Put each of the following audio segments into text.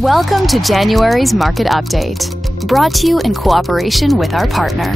Welcome to January's Market Update, brought to you in cooperation with our partner.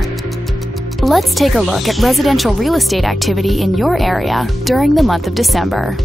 Let's take a look at residential real estate activity in your area during the month of December.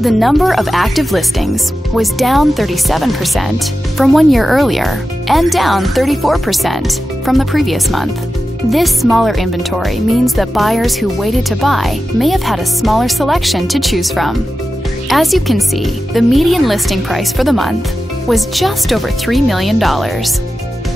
The number of active listings was down 37% from one year earlier and down 34% from the previous month. This smaller inventory means that buyers who waited to buy may have had a smaller selection to choose from. As you can see, the median listing price for the month was just over $3 million.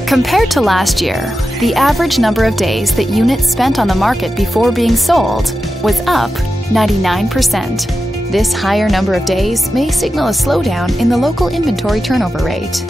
Compared to last year, the average number of days that units spent on the market before being sold was up 99%. This higher number of days may signal a slowdown in the local inventory turnover rate.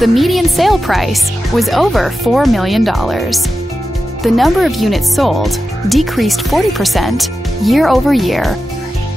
The median sale price was over $4 million. The number of units sold decreased 40% year over year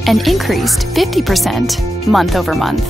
and increased 50% month over month.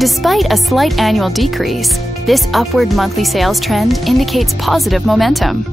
Despite a slight annual decrease, this upward monthly sales trend indicates positive momentum.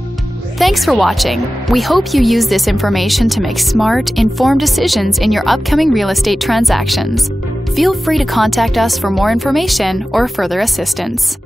Thanks for watching. We hope you use this information to make smart, informed decisions in your upcoming real estate transactions. Feel free to contact us for more information or further assistance.